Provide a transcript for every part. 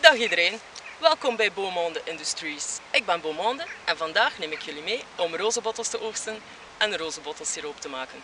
Dag iedereen, welkom bij Beaumonde Industries. Ik ben Beaumonde en vandaag neem ik jullie mee om rozenbottels te oogsten en rozenbottelsiroop te maken.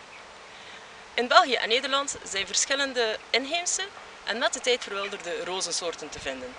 In België en Nederland zijn verschillende inheemse en met de tijd verwilderde rozensoorten te vinden.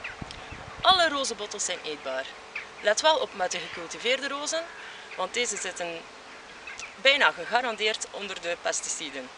Alle rozenbottels zijn eetbaar. Let wel op met de gecultiveerde rozen, want deze zitten bijna gegarandeerd onder de pesticiden.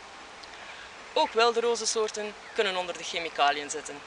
Ook wilde rozensoorten kunnen onder de chemicaliën zitten.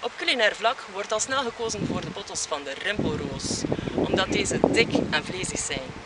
Op culinair vlak wordt al snel gekozen voor de bottels van de rimpelroos, omdat deze dik en vlezig zijn.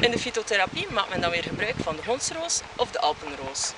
In de fytotherapie maakt men dan weer gebruik van de hondsroos of de alpenroos.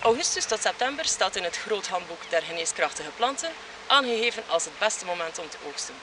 Augustus tot september staat in het Groot Handboek der Geneeskrachtige Planten aangegeven als het beste moment om te oogsten.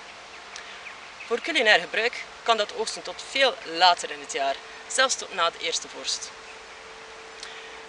Voor culinair gebruik kan dat oogsten tot veel later in het jaar, zelfs tot na de eerste vorst.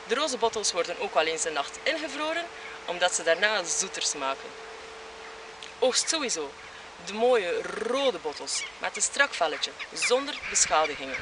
De rozenbottels worden ook al eens een nacht ingevroren, omdat ze daarna zoeter smaken. Oogst sowieso de mooie rode bottels met een strak velletje, zonder beschadigingen.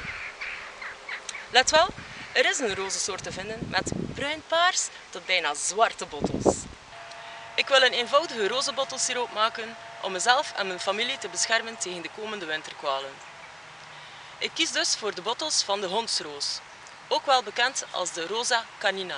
Let wel, er is een rozensoort te vinden met bruinpaars tot bijna zwarte bottels. Ik wil een eenvoudige rozenbottelsiroop maken om mezelf en mijn familie te beschermen tegen de komende winterkwalen. Ik kies dus voor de bottels van de hondsroos, ook wel bekend als de Rosa canina.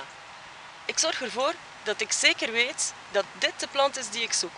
Ik zorg ervoor dat ik zeker weet dat dit de plant is die ik zoek.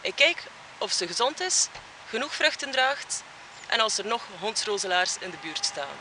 Ik kijk of ze gezond is, genoeg vruchten draagt en als er nog hondsrozelaars in de buurt staan.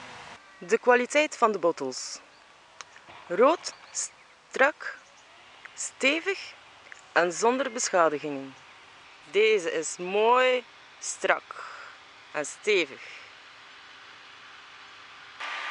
De kwaliteit van de bottels. Rood, strak, stevig en zonder beschadigingen. Deze is mooi, strak en stevig.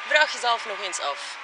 Vraag jezelf nog eens af.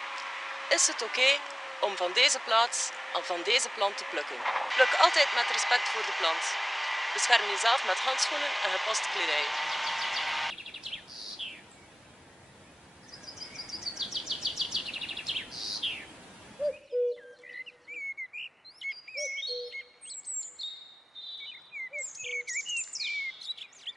Is het oké om van deze plaats van deze plant te plukken? Pluk altijd met respect voor de plant. Bescherm jezelf met handschoenen en gepaste kledij.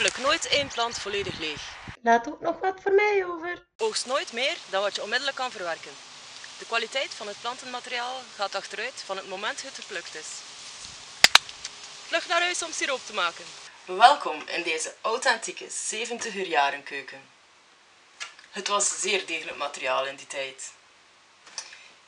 Pluk nooit één plant volledig leeg. Laat ook nog wat voor mij over. Oogst nooit meer dan wat je onmiddellijk kan verwerken. De kwaliteit van het plantenmateriaal gaat achteruit van het moment het geplukt is. Vlug naar huis om siroop te maken. Welkom in deze authentieke 70er jaren keuken. Het was zeer degelijk materiaal in die tijd.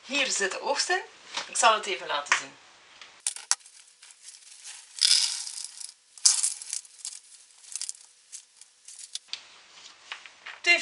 Hier zit de oogst in. Ik zal het even laten zien.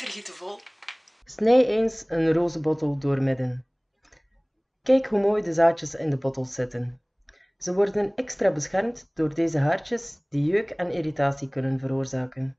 Twee vergieten vol. Snij eens een rozenbottel doormidden. Kijk hoe mooi de zaadjes in de bottels zitten. Ze worden extra beschermd door deze haartjes die jeuk en irritatie kunnen veroorzaken.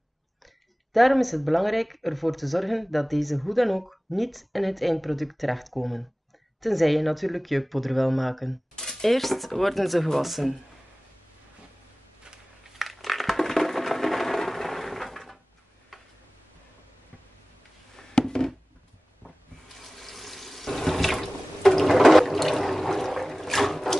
Daarom is het belangrijk ervoor te zorgen dat deze hoe dan ook niet in het eindproduct terechtkomen. Tenzij je natuurlijk jeukpoeder wil maken. Eerst worden ze gewassen.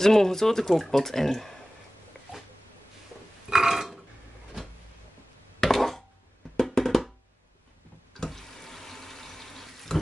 Ze mogen zo de kookpot in.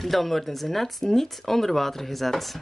Dan worden ze net niet onder water gezet.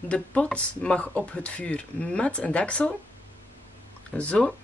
De pot mag op het vuur met een deksel. Zo.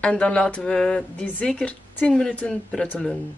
En dan laten we die zeker 10 minuten pruttelen.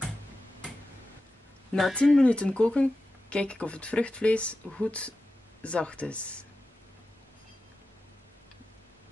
Na 10 minuten koken kijk ik of het vruchtvlees goed zacht is.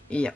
Ja.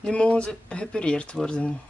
Nu mogen ze gepureerd worden.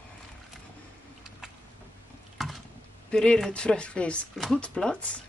Pureer het vruchtvlees goed plat.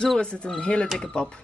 Zo is het een hele dikke pap.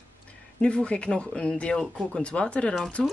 Nu voeg ik nog een deel kokend water eraan toe.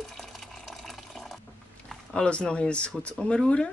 Alles nog eens goed omroeren.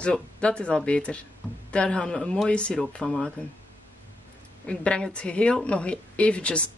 Zo, dat is al beter. Daar gaan we een mooie siroop van maken. Ik breng het geheel nog eventjes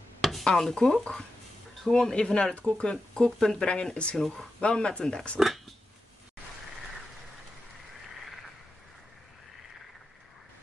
aan de kook. Gewoon even naar het kookpunt brengen is genoeg. Wel met een deksel.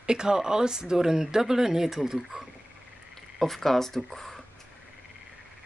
Ik haal alles door een dubbele neteldoek. Of kaasdoek.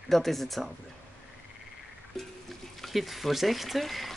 Dat is hetzelfde. Giet voorzichtig.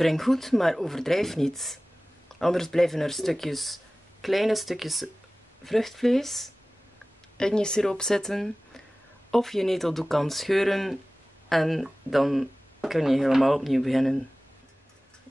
Wring goed, maar overdrijf niet. Anders blijven er stukjes, kleine stukjes vruchtvlees in je siroop zitten. Of je neteldoek kan scheuren en dan kun je helemaal opnieuw beginnen.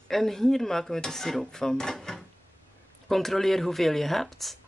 En hier maken we de siroop van. Controleer hoeveel je hebt.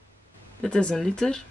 Dit is een liter.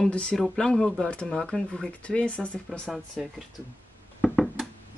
Om de siroop lang houdbaar te maken voeg ik 62% suiker toe.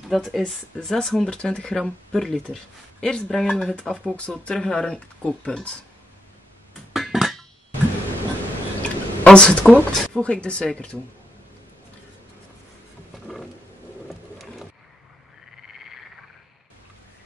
Dat is 620 gram per liter. Eerst brengen we het afkooksel terug naar een kookpunt. Als het kookt, voeg ik de suiker toe.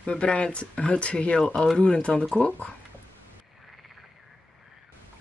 We brengen het geheel al roerend aan de kook.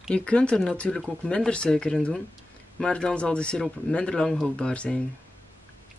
Je kunt er natuurlijk ook minder suiker in doen, maar dan zal de siroop minder lang houdbaar zijn.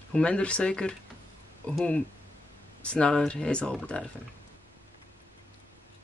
Hoe minder suiker, hoe sneller hij zal bederven.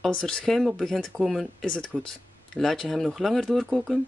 Als er schuim op begint te komen, is het goed. Laat je hem nog langer doorkoken,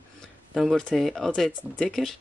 dan wordt hij altijd dikker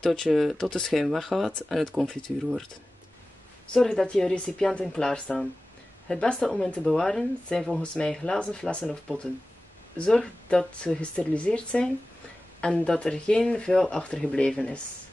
tot, je, tot de schuim weggaat en het confituur wordt. Zorg dat je recipiënten klaarstaan. Het beste om in te bewaren zijn volgens mij glazen flessen of potten. Zorg dat ze gesteriliseerd zijn en dat er geen vuil achtergebleven is.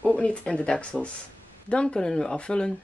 Ook niet in de deksels. Dan kunnen we afvullen.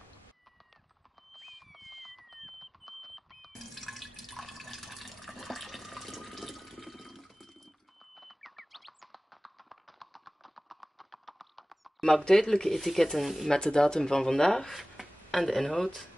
Maak duidelijke etiketten met de datum van vandaag en de inhoud.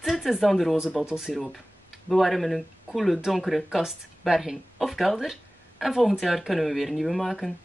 Dit is dan de roze bottelsiroop. Bewaren we een koele, donkere kast, berging of kelder en volgend jaar kunnen we weer nieuwe maken.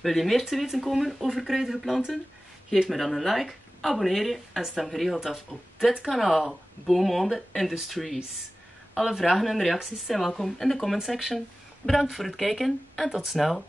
Wil je meer te weten komen over kruidige planten? Geef me dan een like, abonneer je en stem geregeld af op dit kanaal, Beaumonde Industries. Alle vragen en reacties zijn welkom in de comment section. Bedankt voor het kijken en tot snel.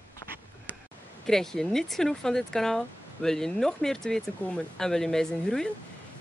Krijg je niet genoeg van dit kanaal? Wil je nog meer te weten komen en wil je mij zien groeien?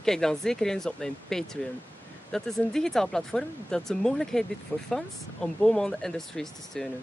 Kijk dan zeker eens op mijn Patreon. Dat is een digitaal platform dat de mogelijkheid biedt voor fans om Beaumont Industries te steunen.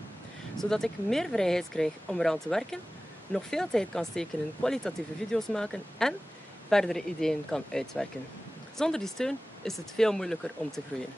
Zodat ik meer vrijheid krijg om eraan te werken, nog veel tijd kan steken in kwalitatieve video's maken en verdere ideeën kan uitwerken. Zonder die steun is het veel moeilijker om te groeien.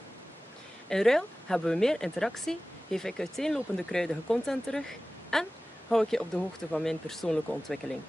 In ruil hebben we meer interactie, geef ik uiteenlopende kruidige content terug en hou ik je op de hoogte van mijn persoonlijke ontwikkeling.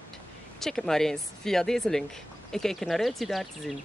Check het maar eens via deze link. Ik kijk er naar uit je daar te zien.